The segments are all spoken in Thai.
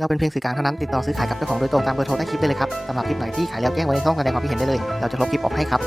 เราเป็นเพียงสื่อกลางเท่านั้นติดต่อซื้อขายกับเจ้าของโดยตรงตามเบอร์โทรใต้คลิปได้เลยครับสำหรับคลิปไหนที่ขายแล้วแจ้งไว้ในช่องแสดงความคิดเห็นได้เลย เราจะลบคลิปออกให้ครับ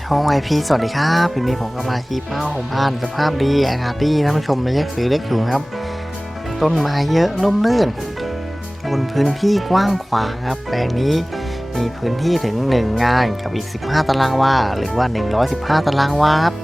ช่องไอพีสวัสดีครับวันนี้ผมก็มาชี้เป้าผมบ้านสภาพดีอากาศดีท่านผู้ชมเล็กสือเล็กถูครับ ต้นไม้เยอะร่มรื่นบนพื้นที่กว้างขวางครับแปลงนี้มีพื้นที่ถึง 1 งานกับอีก 15 ตารางวาหรือว่า 115 ตารางวาครับ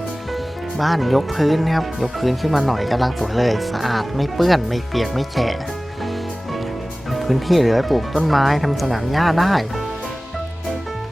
บ้านยกพื้นครับ ยกพื้นขึ้นมาหน่อยกำลังสวยเลย สะอาดไม่เปื้อนไม่เปียกไม่แฉะ พื้นที่เหลือปลูกต้นไม้ทำสนามหญ้าได้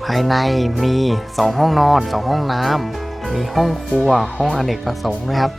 ภายในมี 2 ห้องนอน 2 ห้องน้ำมีห้องครัว ห้องอเนกประสงค์ด้วยครับ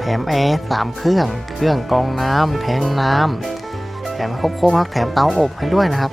แถมแอร์สามเครื่อง เครื่องกรองน้ำแทงน้ำแถมครบครบครับแถมเตาอบให้ด้วยนะครับ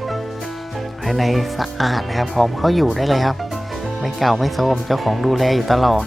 ภายในสะอาดนะครับพร้อมเขาอยู่ได้เลยครับ ไม่เก่าไม่โทรมเจ้าของดูแลอยู่ตลอด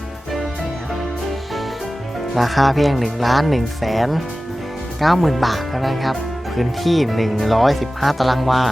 ราคาเพียง1ล้าน1แสน9หมื่นบาทเท่านั้นครับ พื้นที่ 115 ตารางวา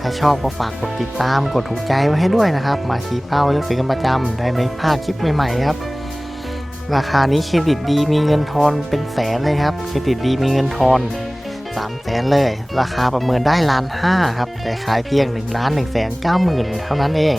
ถ้าชอบก็ฝากกดติดตามกดถูกใจไว้ให้ด้วยนะครับ มาชี้เป้าเลือกซื้อกันประจำได้ไม่พลาดคลิปใหม่ๆครับ ราคานี้เครดิตดีมีเงินทอนเป็นแสนเลยครับ เครดิตดีมีเงินทอน3แสนเลย ราคาประเมินได้ล้านห้าครับ แต่ขายเพียง1ล้าน1แสน9หมื่นเท่านั้นเอง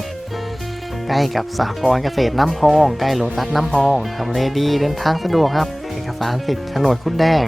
ใกล้กับสหกรณ์เกษตรน้ำพอง ใกล้โลตัสน้ำพองทำเลดีเดินทางสะดวกครับ เอกสารสิทธิ์โฉนดคุดแดง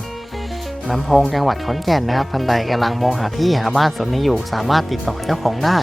น้ำพองจังหวัดขอนแก่นนะครับท่านใดกำลังมองหาที่หาบ้านสนนี้อยู่ สามารถติดต่อเจ้าของได้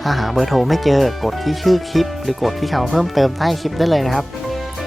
ถ้าหาเบอร์โทรไม่เจอกดที่ชื่อคลิป หรือกดที่คำเพิ่มเติมใต้คลิปได้เลยนะครับ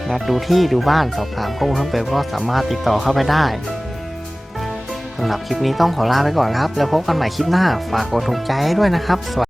นัดดูที่ดูบ้านสอบถามข้อมูลเพิ่มเติมก็สามารถติดต่อเข้าไปได้สำหรับคลิปนี้ต้องขอลาไปก่อนครับ แล้วพบกันใหม่คลิปหน้า ฝากกดถูกใจให้ด้วยนะครับสวัสดี